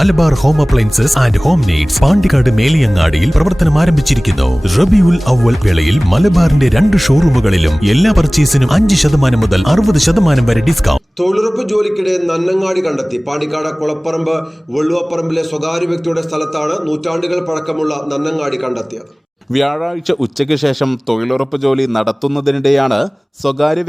Malabar home appliances and home needs Pandikkad മേലിയങ്ങാടിയിൽ പ്രവർത്തനം ആരംഭിച്ചിരിക്കുന്നു. റബിയുൽ അവൽ വേളയിൽ മലബാറിന്റെ രണ്ട് ഷോറൂമുകളിലും എല്ലാ പർച്ചേസിനും അഞ്ച് ശതമാനം മുതൽ അറുപത് ശതമാനം വരെ ഡിസ്കൗണ്ട്. തൊഴിലുറപ്പ് ജോലിക്കിടെ നന്നങ്ങാടി കണ്ടെത്തി. പാണ്ടിക്കാട് കുളപ്പറമ്പ് വെള്ളുവപ്പറമ്പിലെ സ്വകാര്യ വ്യക്തിയുടെ സ്ഥലത്താണ് നൂറ്റാണ്ടുകൾ പഴക്കമുള്ള നന്നങ്ങാടി കണ്ടെത്തിയത്. വ്യാഴാഴ്ച ഉച്ചയ്ക്ക് ശേഷം തൊഴിലുറപ്പ് ജോലി നടത്തുന്നതിനിടെയാണ് സ്വകാര്യ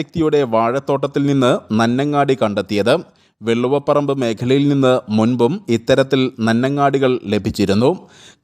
വ്യക്തിയുടെ വാഴത്തോട്ടത്തിൽ നിന്ന് നന്നങ്ങാടി കണ്ടെത്തിയത്. വെള്ളുവപ്പറമ്പ് മേഖലയിൽ നിന്ന് മുൻപും ഇത്തരത്തിൽ നന്നങ്ങാടികൾ ലഭിച്ചിരുന്നു.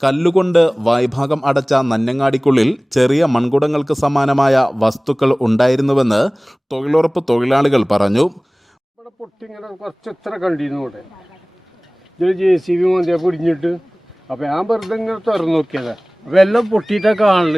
കല്ലുകൊണ്ട് വായ്ഭാഗം അടച്ച നന്നങ്ങാടിക്കുള്ളിൽ ചെറിയ മൺകുടങ്ങൾക്ക് സമാനമായ വസ്തുക്കൾ ഉണ്ടായിരുന്നുവെന്ന് തൊഴിലുറപ്പ് തൊഴിലാളികൾ പറഞ്ഞു. അപ്പൊ ഞാൻ വെറുതെ ഇങ്ങനെ തുറന്നു നോക്കിയതാ. വെള്ളം പൊട്ടിയിട്ടാ കാണൽ.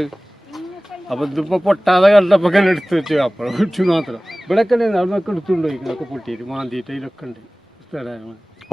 അപ്പോൾ ഇതിപ്പോൾ പൊട്ടാതെ കണ്ടപ്പോൾ ഇങ്ങനെ എടുത്ത് വെച്ചു. അപ്പോൾ വിളിച്ചു മാത്രം. ഇവിടെ ഒക്കെ അവിടെ നിന്നൊക്കെ എടുത്തുകൊണ്ട് ഇതൊക്കെ പൊട്ടിയിട്ട്. മാന്തിയിട്ട് ഇതിലൊക്കെ ഉണ്ട്.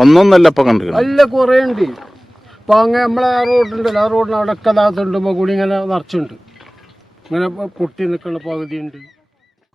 ഒന്നൊന്നല്ല ഇപ്പൊ കണ്ടു അല്ല കുറേ ഉണ്ട്. അപ്പോൾ അങ്ങനെ നമ്മളെ ആ റോഡുണ്ടല്ലോ ആ റോഡിന് അവിടെ ഒക്കെ അതാത്തുണ്ടുമ്പോൾ കൂടി ഇങ്ങനെ നിറച്ചുണ്ട്. ഇങ്ങനെ പൊട്ടി നിൽക്കുന്ന പകുതിയുണ്ട്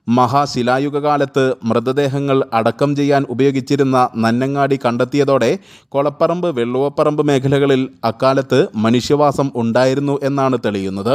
മഹാശിലായുഗ കാലത്ത് മൃതദേഹങ്ങൾ അടക്കം ചെയ്യാൻ ഉപയോഗിച്ചിരുന്ന നന്നങ്ങാടി കണ്ടെത്തിയതോടെ കൊളപ്പറമ്പ് വെള്ളുവപ്പറമ്പ് മേഖലകളിൽ അക്കാലത്ത് മനുഷ്യവാസം ഉണ്ടായിരുന്നു എന്നാണ് തെളിയുന്നത്.